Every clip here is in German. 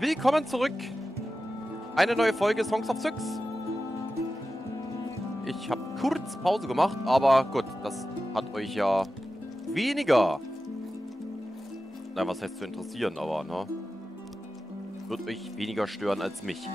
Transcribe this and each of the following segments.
Willkommen zurück. Eine neue Folge Songs of Six. Ich habe kurz Pause gemacht, aber gut, das hat euch ja weniger. Na, was heißt zu interessieren, aber, ne? Wird euch weniger stören als mich.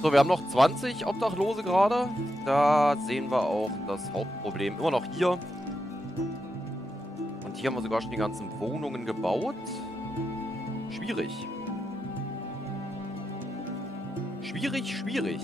So, wir haben noch 20 Obdachlose gerade. Da sehen wir auch das Hauptproblem immer noch hier. Und hier haben wir sogar schon die ganzen Wohnungen gebaut. Schwierig. Schwierig, schwierig.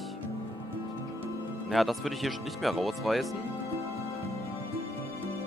Naja, das würde ich hier nicht mehr rausreißen.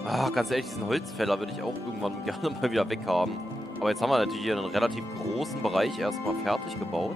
Ah, ganz ehrlich, diesen Holzfäller würde ich auch irgendwann gerne mal wieder weghaben. Aber jetzt haben wir natürlich hier einen relativ großen Bereich erstmal fertig gebaut.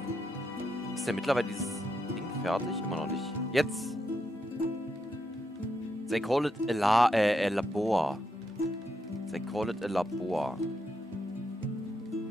Ist denn mittlerweile dieses Ding fertig? Immer noch nicht. Jetzt! They call it a, la äh, a Labor. They call it a Labor.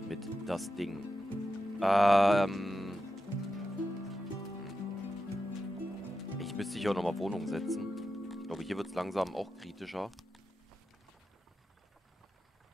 Mit das Ding. Ähm... müsste hier auch nochmal Wohnungen setzen. Ich glaube, hier wird es langsam auch kritischer.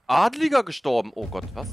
Adliger gestorben. Oh Gott, was?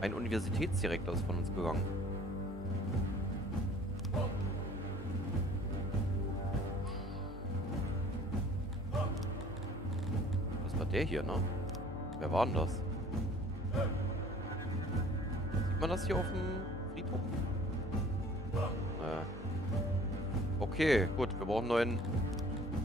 Ein Universitätsdirektor ist von uns gegangen. Das war der hier, ne? Wer war denn das? Sieht man das hier auf dem Friedhof? Okay, gut. Wir brauchen einen neuen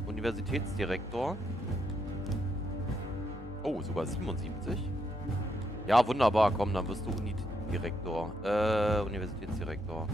Universitätsdirektor. Oh, sogar 77. Ja, wunderbar. Komm, dann wirst du Unidirektor. Äh, Universitätsdirektor.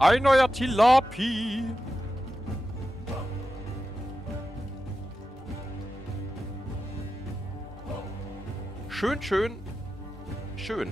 Ein neuer Tilapi. Schön, schön. Schön.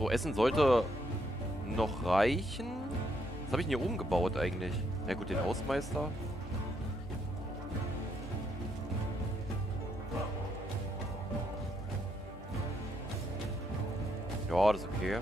So, Essen sollte noch reichen. Habe ich denn hier oben gebaut eigentlich? Na ja, gut, den Hausmeister. Ja, das ist okay.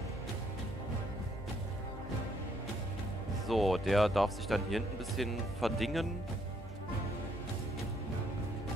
So, der darf sich dann hier hinten ein bisschen verdingen.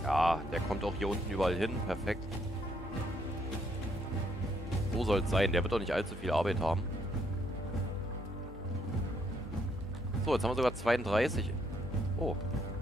Ja, der kommt auch hier unten überall hin. Perfekt. So soll es sein. Der wird doch nicht allzu viel Arbeit haben. So, jetzt haben wir sogar 32. Oh,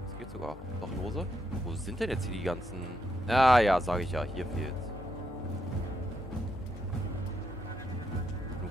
das geht sogar. Doch lose. Wo sind denn jetzt hier die ganzen... Ah ja, sage ich ja. Hier fehlt's.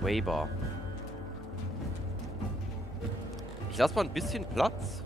Weber. Ich lasse mal ein bisschen Platz.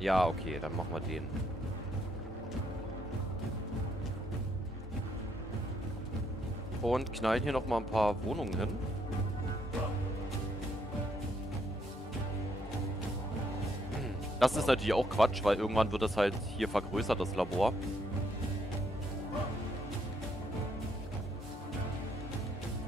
Ja, okay, dann machen wir den. Und knallen hier noch mal ein paar Wohnungen hin. Das ist natürlich auch Quatsch, weil irgendwann wird das halt hier vergrößert, das Labor.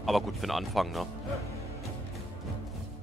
Aber gut, für den Anfang, ne?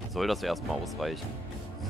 Soll das erstmal ausreichen.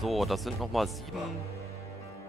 So, das sind nochmal 7.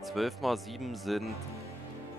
12 mal 7 sind...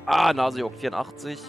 Ah, Nasejock 84.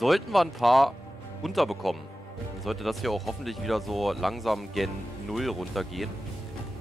Sollten wir ein paar unterbekommen, sollte das hier auch hoffentlich wieder so langsam gen 0 runtergehen.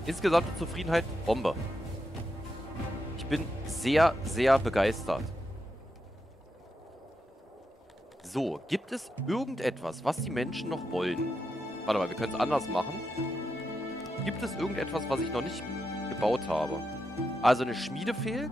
Insgesamte Zufriedenheit, Bombe. Ich bin sehr, sehr begeistert. So, gibt es irgendetwas, was die Menschen noch wollen? Warte mal, wir können es anders machen. Gibt es irgendetwas, was ich noch nicht gebaut habe? Also eine Schmiede fehlt.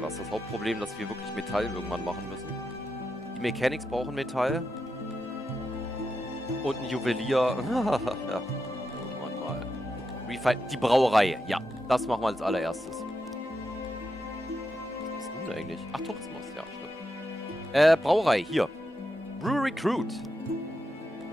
Das ist das Hauptproblem, dass wir wirklich Metall irgendwann machen müssen. Die Mechanics brauchen Metall. Und ein Juwelier. ja, irgendwann mal. Refi die Brauerei. Ja, das machen wir als allererstes. Was bist du denn eigentlich? Ach, Tourismus. Ja, stimmt. Äh, Brauerei. Hier. Brew Recruit.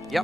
Ja.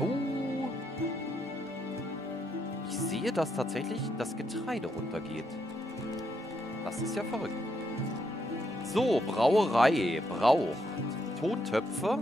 Oh. Ich sehe, dass tatsächlich das Getreide runtergeht. Das ist ja verrückt. So, Brauerei braucht Tontöpfe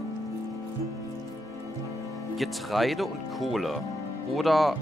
Getreide und Kohle. Oder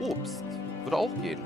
Obst. Würde auch gehen.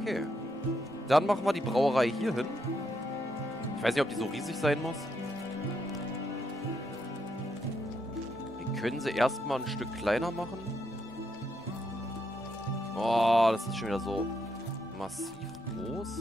Okay. Dann machen wir die Brauerei hier hin. Ich weiß nicht, ob die so riesig sein muss. Wir können sie erstmal ein Stück kleiner machen. Oh, das ist schon wieder so massiv groß.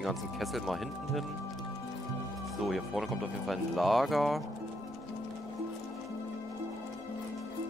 Die ganzen Kessel mal hinten hin. So, hier vorne kommt auf jeden Fall ein Lager.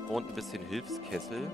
Und ein bisschen Hilfskessel.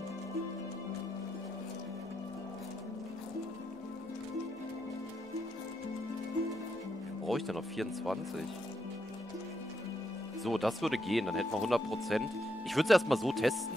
brauche ich denn noch? 24. So, das würde gehen. Dann hätten wir 100%. Ich würde es erstmal so testen.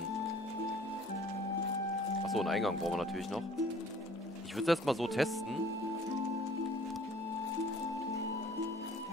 Achso, einen Eingang brauchen wir natürlich noch. Ich würde es erstmal so testen.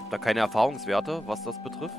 Da keine Erfahrungswerte, was das betrifft.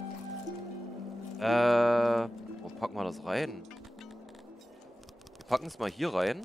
Äh, wo packen wir das rein? Wir packen es mal hier rein.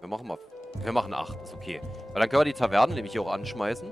Wir machen mal... Wir machen 8, ist okay. Weil dann können wir die Taverne nämlich hier auch anschmeißen.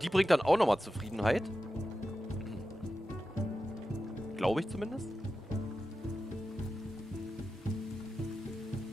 die bringt dann auch nochmal Zufriedenheit. Glaube ich zumindest.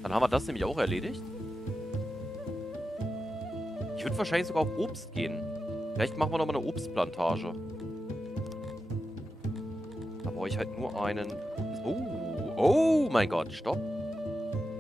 Dann haben wir das nämlich auch erledigt. Würde wahrscheinlich sogar auf Obst gehen. Vielleicht machen wir nochmal eine Obstplantage. Da brauche ich halt nur einen... Oh, oh mein Gott, stopp.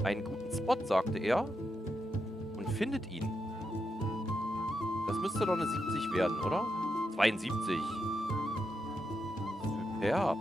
Einen guten Spot, sagte er. Und findet ihn. Das müsste doch eine 70 werden, oder? 72. Superb.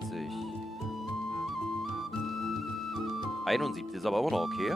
70. 71 ist aber immer noch okay.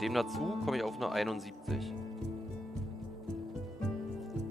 Dem dazu komme ich auf eine 71.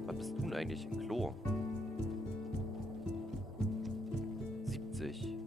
Was bist du denn eigentlich im Klo? 70.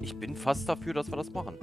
Ich bin fast dafür, dass wir das machen.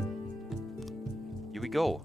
Here we go.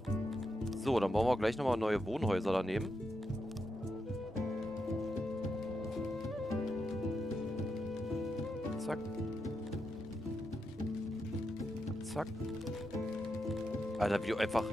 So, dann bauen wir gleich nochmal neue Wohnhäuser daneben. Zack. Zack. Alter, wie du einfach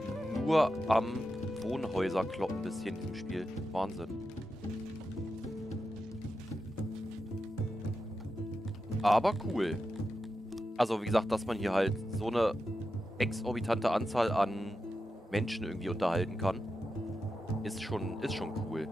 nur am Wohnhäuser kloppen bist hier in diesem Spiel. Wahnsinn. Aber cool. Also wie gesagt, dass man hier halt so eine exorbitante Anzahl an Menschen irgendwie unterhalten kann. Ist schon, ist schon cool.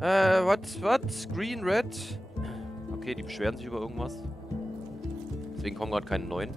Äh, was, was? Green, Red? Okay, die beschweren sich über irgendwas. Deswegen kommen gerade keine neuen.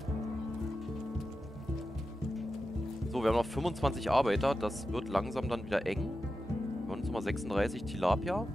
So, wir haben noch 25 Arbeiter. Das wird langsam dann wieder eng. Wir haben uns mal 36 Tilapia.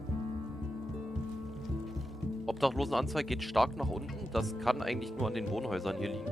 Obdachlosenanzahl geht stark nach unten. Das kann eigentlich nur an den Wohnhäusern hier liegen.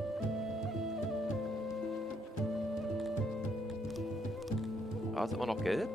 Da ist immer noch gelb.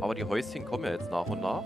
Aber die Häuschen kommen ja jetzt nach und nach.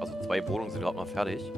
Also zwei Wohnungen sind gerade mal fertig.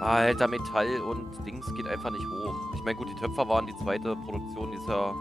Alter, Metall und Dings geht einfach nicht hoch. Ich meine, gut, die Töpfer waren die zweite Produktion, die ist ja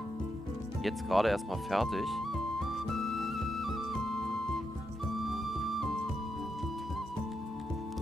jetzt gerade erstmal fertig.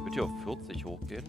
Würde hier auf 40 hochgehen.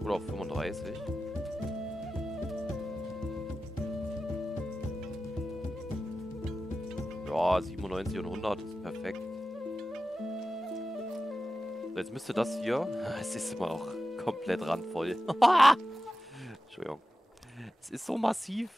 Oder auf 35. Ja, 97 und 100 ist perfekt. So, jetzt müsste das hier... Es ist immer auch komplett randvoll. Entschuldigung. Es ist so massiv.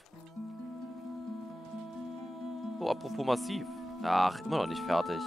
So, apropos massiv. Ach, immer noch nicht fertig.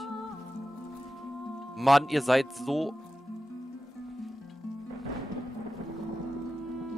Mann, ihr seid so...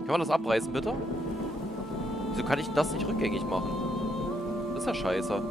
Kann man das abreißen, bitte? Wieso kann ich das nicht rückgängig machen? Das ist ja scheiße.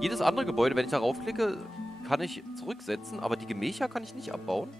Jedes andere Gebäude, wenn ich darauf klicke, kann ich zurücksetzen, aber die Gemächer kann ich nicht abbauen.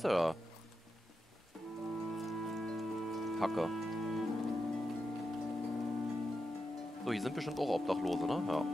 Ist ja... Kacke. So, hier sind bestimmt auch Obdachlose, ne? Ja.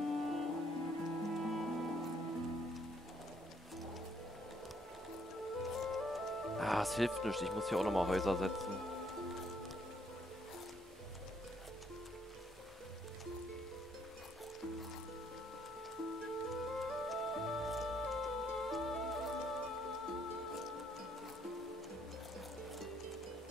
Ah, es hilft nicht. Ich muss hier auch nochmal Häuser setzen.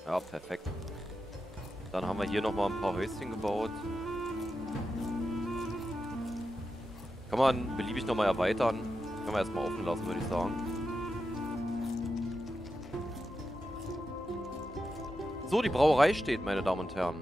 Ja, perfekt. Dann haben wir hier nochmal ein paar Häuschen gebaut. Kann man beliebig nochmal erweitern. Können wir erstmal offen lassen, würde ich sagen. So, die Brauerei steht, meine Damen und Herren.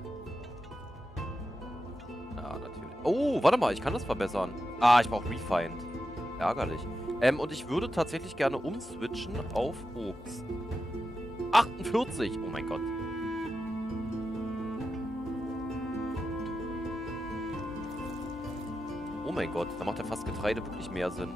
Ja, Oh, warte mal, ich kann das verbessern. Ah, ich brauche Refined. Ärgerlich. Ähm, und ich würde tatsächlich gerne umswitchen auf Obst. 48! Oh mein Gott. Oh mein Gott, da macht ja fast Getreide wirklich mehr Sinn.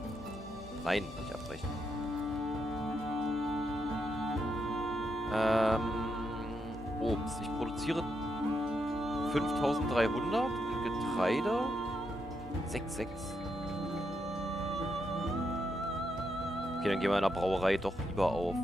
Nein, nicht abbrechen. Ähm, Obst. Ich produziere 5300 und Getreide 6,6. Okay, dann gehen wir in der Brauerei doch lieber auf.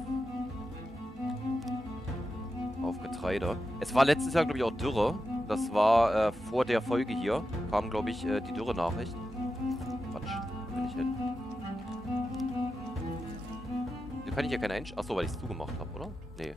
Auf Getreide. Es war letztes Jahr, glaube ich, auch Dürre. Das war äh, vor der Folge hier. Kam, glaube ich, äh, die Dürre-Nachricht. Quatsch. Bin ich hin. Hier kann ich ja keine Einsch... Achso, weil ich es zugemacht habe, oder? Nee.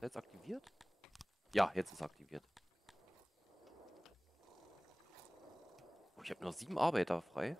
Jetzt aktiviert? Ja, jetzt ist aktiviert. Oh, ich habe nur sieben Arbeiter frei.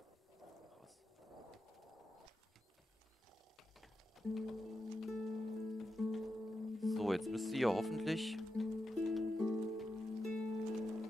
So, jetzt müsste hier hoffentlich...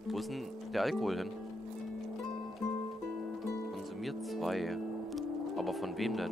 Wo ist denn der Alkohol hin? Konsumiert zwei. Aber von wem denn?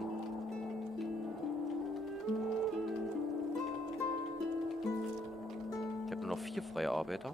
vier freie Arbeiter.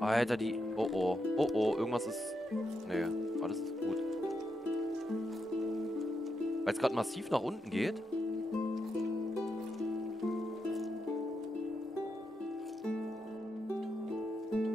Alter, die... Oh oh. Oh oh, irgendwas ist... Nee, alles ist gut. Weil es gerade massiv nach unten geht.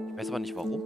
Ich weiß aber nicht warum.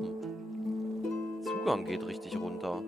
Zugang geht richtig runter.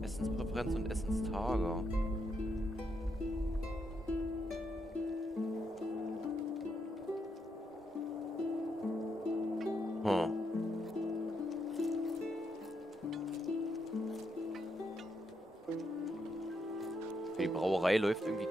Essenspräferenz und Essenstage.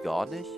Gar nicht.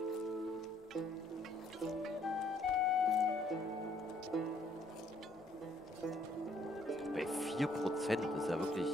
Bei 4% ist ja wirklich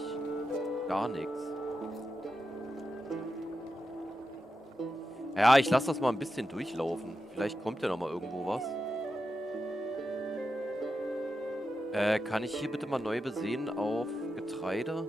gar nichts. Ja, ich lasse das mal ein bisschen durchlaufen. Vielleicht kommt ja noch mal irgendwo was. Äh, kann ich hier bitte mal neu besehen auf Getreide?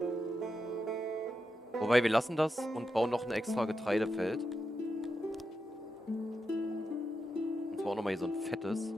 Wobei, wir lassen das und bauen noch ein extra Getreidefeld. Nochmal hier so ein fettes.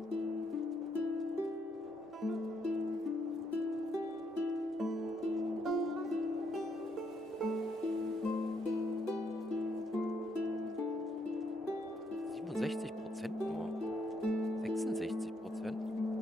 Prozent nur. 66 Prozent.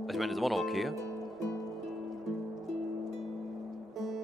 Also ich meine, ist immer noch okay.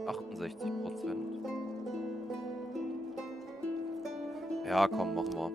68 Prozent. Ja, komm, machen wir.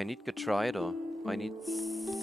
I need Getreide. I need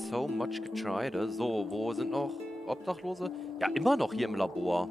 so much Getreide. So, wo sind noch Obdachlose? Ja, immer noch hier im Labor.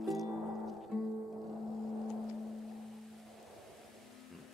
Hm.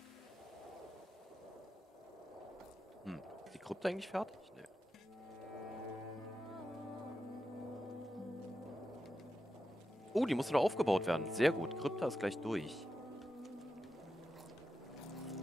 Hm. Ist die Krypta eigentlich fertig? Nee. Oh, die muss noch aufgebaut werden. Sehr gut. Krypta ist gleich durch.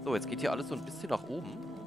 So, jetzt geht hier alles so ein bisschen nach oben.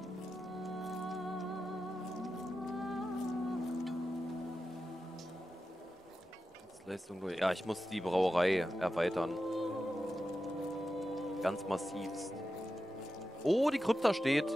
Leistung durch. Ja, ich muss die Brauerei erweitern. Ganz massivst. Oh, die Krypta steht.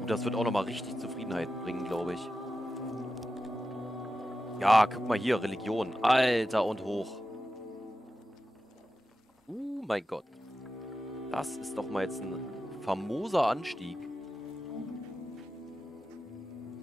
Und das wird auch nochmal richtig Zufriedenheit bringen, glaube ich. Ja, guck mal hier, Religion. Alter und hoch. Oh mein Gott. Das ist doch mal jetzt ein famoser Anstieg.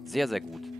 Sehr, sehr gut.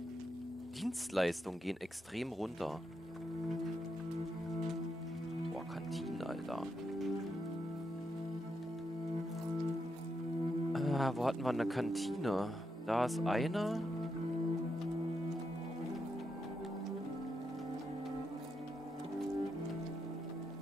Dienstleistungen gehen extrem runter. Boah, Kantinen, Alter. Ah, wo hatten wir eine Kantine? Da ist eine.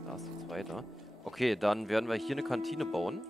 Da ist die zweite. Okay, dann werden wir hier eine Kantine bauen.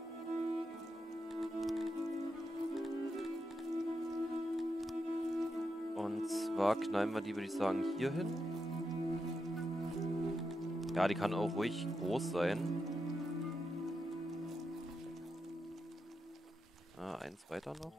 Zwar knallen wir die, würde ich sagen, hier hin. Ja, die kann auch ruhig groß sein. geht's weiter noch.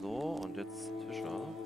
So, und jetzt Tische.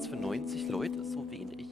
Platz für 90 Leute ist so wenig.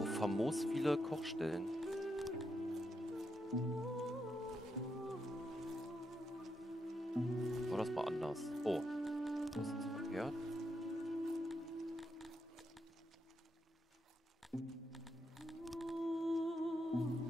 Oh, famos viele Kochstellen. War das mal anders? Oh, das ist verkehrt.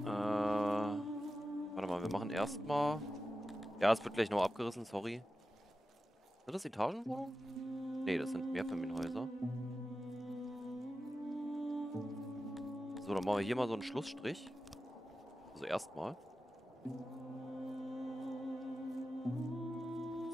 Äh, warte mal, wir machen erstmal... Ja, es wird gleich noch abgerissen, sorry. Sind das Etagenwohnungen? Ne, das sind Mehrfamilienhäuser. So, dann machen wir hier mal so einen Schlussstrich. Also erstmal.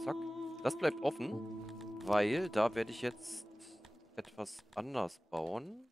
Zack. Das bleibt offen, weil da werde ich jetzt etwas anders bauen.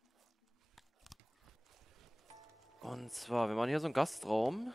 Und zwar, wir machen hier so einen Gastraum.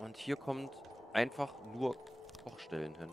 Und hier kommt einfach nur Kochstellen hin.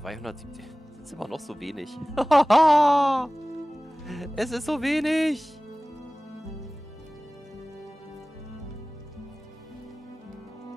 270. Das ist immer noch so wenig. es ist so wenig.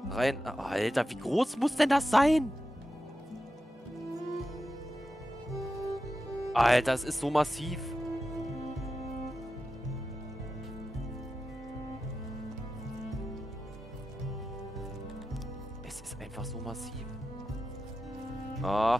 Rein. Alter, wie groß muss denn das sein? Alter, es ist so massiv. Es ist einfach so massiv. Ah.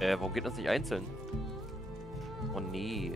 Äh, warum geht das nicht einzeln? Oh nee.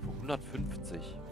Für 150.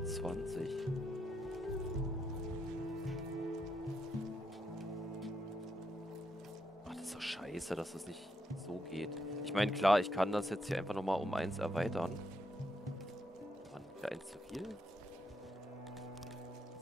120. Ach, das ist doch scheiße, dass das nicht so geht. Ich meine, klar, ich kann das jetzt hier einfach nochmal um eins erweitern. Mann, wieder eins zu viel.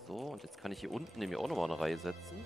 So, und jetzt kann ich hier unten nämlich auch nochmal eine Reihe setzen.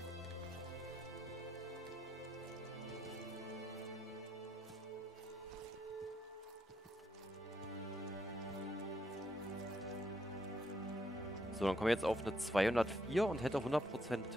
So, dann kommen wir jetzt auf eine 204 und hätte 100%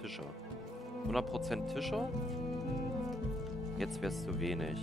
Tische. 100% Tische. Jetzt wäre es zu wenig.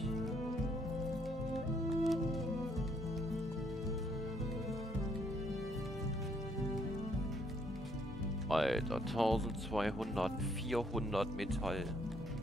Alter, 1200, 400 Metall.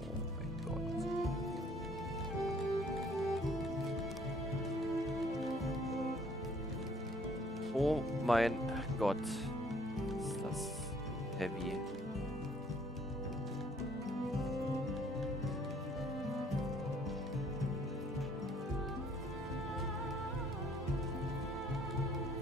Oh mein Gott. Oh mein Gott heavy.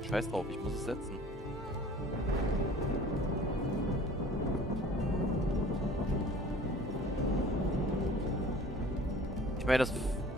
Scheiß drauf, ich muss es setzen. Ich meine, das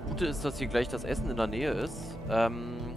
Gute ist, dass hier gleich das Essen in der Nähe ist. Ähm,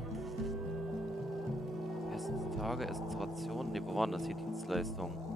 Essenstage, Essensrationen. Ne, wo waren das hier? Dienstleistungen.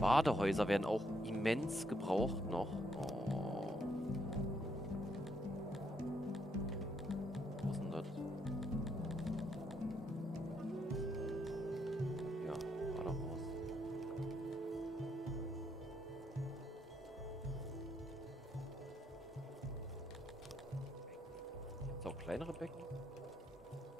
Badehäuser werden auch immens gebraucht noch. Oh.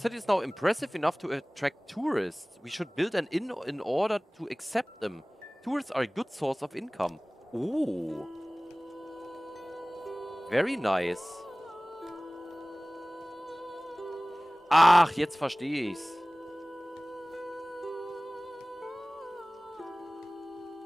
City is now impressive enough to attract tourists. We should build an inn in order to accept them. Tourists are a good source of income. Oh. Very nice. Ach, jetzt verstehe ich's.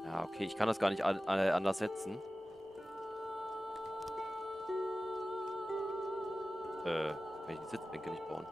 Ja, okay, ich kann das gar nicht an, äh, anders setzen. Äh, kann ich die Sitzbänke nicht bauen.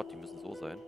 Gott, die müssen so sein.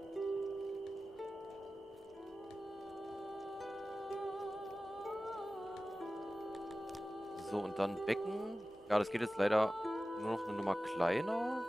So, und dann Becken. Ja, das geht jetzt leider nur noch eine Nummer kleiner.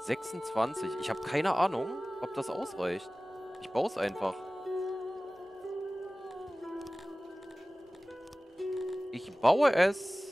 Sechsundzwanzig. Ich habe keine Ahnung, ob das ausreicht. Ich baue es einfach. Ich baue es.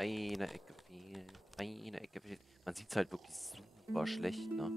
Eine Ecke fehlt. Eine Ecke fehlt. Man sieht es halt wirklich super schlecht, ne?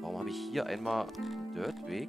Warum habe ich hier einmal einen Dirtweg?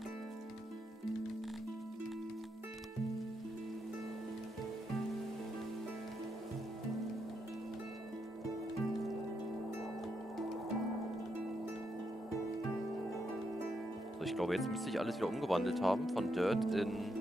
So, ich glaube, jetzt müsste ich alles wieder umgewandelt haben. Von Dirt in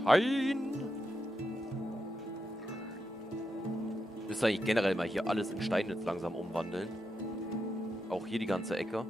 Stein. Müsste eigentlich generell mal hier alles in Stein jetzt langsam umwandeln. Auch hier die ganze Ecke.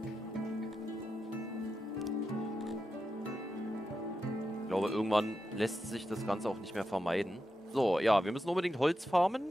Ich glaube, irgendwann lässt sich das Ganze auch nicht mehr vermeiden. So, ja, wir müssen unbedingt Holz farmen.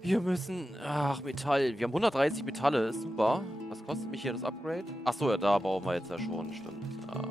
Wir müssen... Ach, Metall. Wir haben 130 Metalle. Ist super. Was kostet mich hier das Upgrade? Achso, ja, da bauen wir jetzt ja schon. Stimmt. Ja.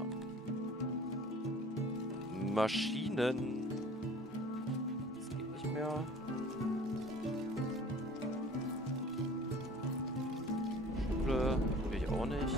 Maschinen. Nicht.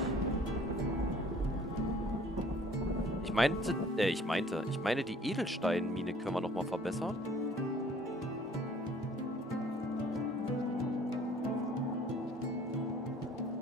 Ich meinte, äh, ich meinte, ich meine, die Edelsteinmine können wir nochmal verbessern.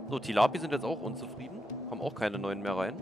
So, Tilapi sind jetzt auch unzufrieden. Kommen auch keine neuen mehr rein.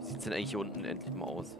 Wie sieht es denn eigentlich hier unten endlich mal aus?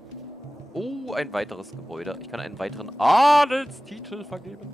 Oh, ein weiteres Gebäude. Ich kann einen weiteren Adelstitel vergeben.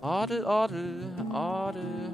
Adel, Adel, Adel.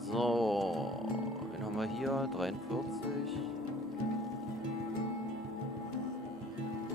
So. Wen haben wir hier? 43.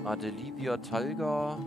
Adelivia Talga.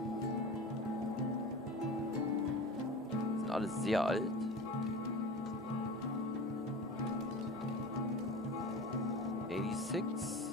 Sind alles sehr alt. Eighty-six. Ich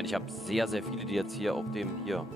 meine, ich habe sehr, sehr viele, die jetzt hier auf dem, hier,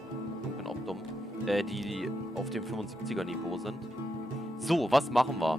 ich bin auch dumm, äh, die, die auf dem 75er Niveau sind. So, was machen wir?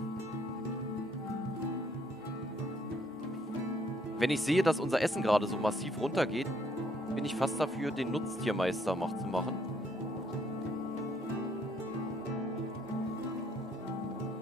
Wenn ich sehe, dass unser Essen gerade so massiv runtergeht, bin ich fast dafür, den Nutztiermeister macht zu machen.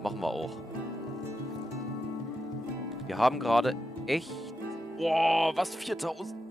Machen wir auch. Wir haben gerade echt... Boah, was? 4000?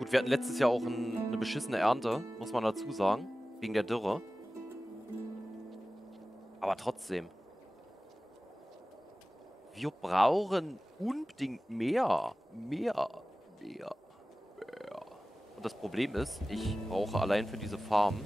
Gut, wir hatten letztes Jahr auch ein, eine beschissene Ernte, muss man dazu sagen. Wegen der Dürre. Aber trotzdem. Wir brauchen unbedingt mehr. Mehr. Mehr. Mehr. Und das Problem ist, ich brauche allein für diese Farm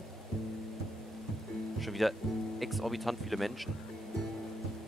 schon wieder exorbitant viele Menschen.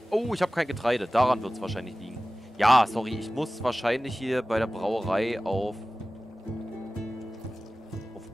Oh, ich habe kein Getreide. Daran wird es wahrscheinlich liegen. Ja, sorry, ich muss wahrscheinlich hier bei der Brauerei auf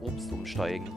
Obst umsteigen.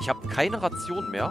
Ich habe keine Ration mehr.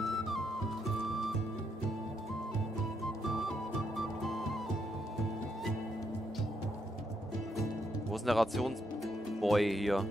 Wo ist denn der Rationsboy hier?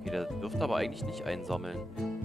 Okay, der dürfte aber eigentlich nicht einsammeln.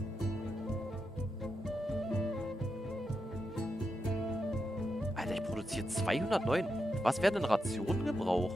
209. Was wäre denn Rationengebrauch?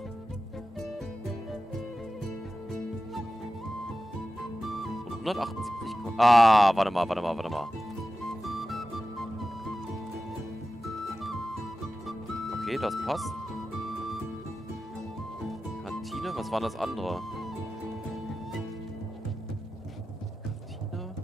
Und 178. Ah, warte mal, warte mal, warte mal. Okay, das passt. Kantine, was war das andere? Kantine.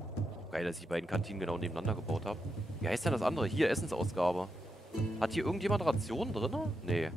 Geil, dass ich beiden Kantinen genau nebeneinander gebaut habe. Wie heißt denn das andere? Hier, Essensausgabe. Hat hier irgendjemand Rationen drin? Nee.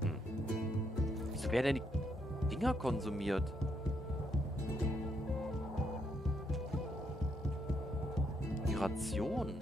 Hm. Wieso werden denn die Dinger konsumiert? Die Ration.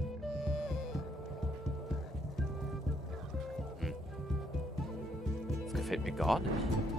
Hm. gefällt mir gar nicht.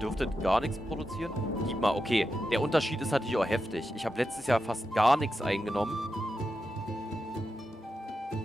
Dürftet gar nichts produzieren. Gib mal, okay. Der Unterschied ist natürlich auch heftig. Ich habe letztes Jahr fast gar nichts eingenommen.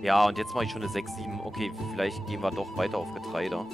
Ja, und jetzt mache ich schon eine 6, 7. Okay, vielleicht gehen wir doch weiter auf Getreide.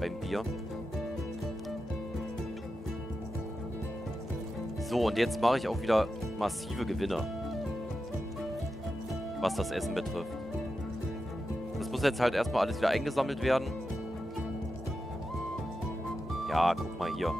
Beim Bier. So, und jetzt mache ich auch wieder massive Gewinne. Was das Essen betrifft. Das muss jetzt halt erstmal alles wieder eingesammelt werden. Ja, guck mal hier.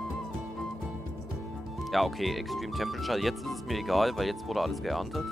Ja, okay, Extreme Temperature. Jetzt ist es mir egal, weil jetzt wurde alles geerntet.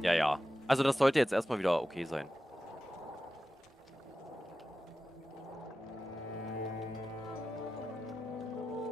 Ja, ja. Also das sollte jetzt erstmal wieder okay sein.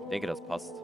Ich denke, das passt.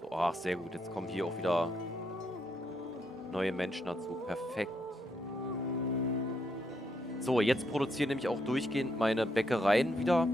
So, ach, sehr gut. Jetzt kommen hier auch wieder neue Menschen dazu. Perfekt. So, jetzt produzieren nämlich auch durchgehend meine Bäckereien wieder.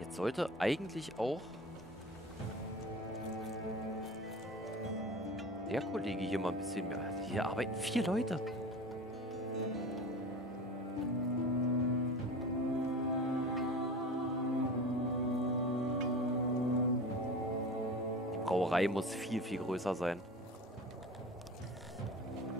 Jetzt sollte eigentlich auch der Kollege hier mal ein bisschen mehr... Hier arbeiten vier Leute. Die Brauerei muss viel, viel größer sein.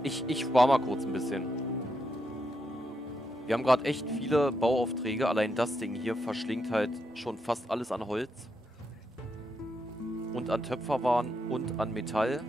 Ich, ich spare mal kurz ein bisschen. Wir haben gerade echt viele Bauaufträge. Allein das Ding hier verschlingt halt schon fast alles an Holz. Und an Töpferwaren und an Metall.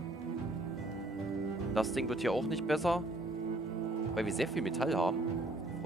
Das Ding wird hier auch nicht besser. Weil wir sehr viel Metall haben.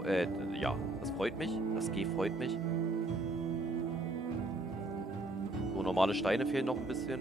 Äh, ja, das freut mich. Das G freut mich. So, normale Steine fehlen noch ein bisschen.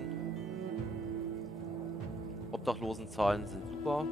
Obdachlosenzahlen sind super.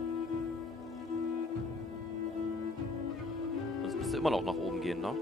Immer noch nach oben gehen, ne?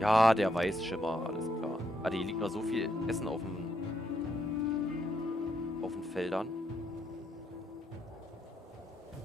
Ja, der Weißschimmer, alles klar. Ah, hier liegt noch so viel Essen auf dem auf den Feldern.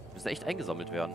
Die müssen echt eingesammelt werden.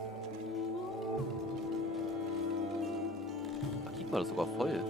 Ach, guck mal, das sogar voll.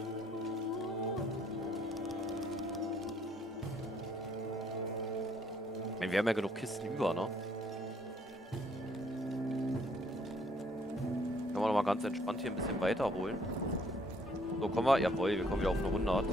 Ich meine, wir haben ja genug Kisten über, ne? Mal ganz entspannt hier ein bisschen weiterholen. So, kommen wir. Jawohl, wir kommen wieder auf eine 100.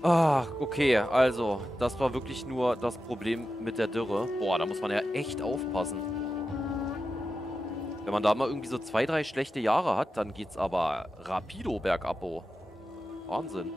Ach, okay, also, das war wirklich nur das Problem mit der Dürre. Boah, da muss man ja echt aufpassen. Wenn man da mal irgendwie so zwei, drei schlechte Jahre hat, dann geht's aber rapido bergab. Oh. Wahnsinn.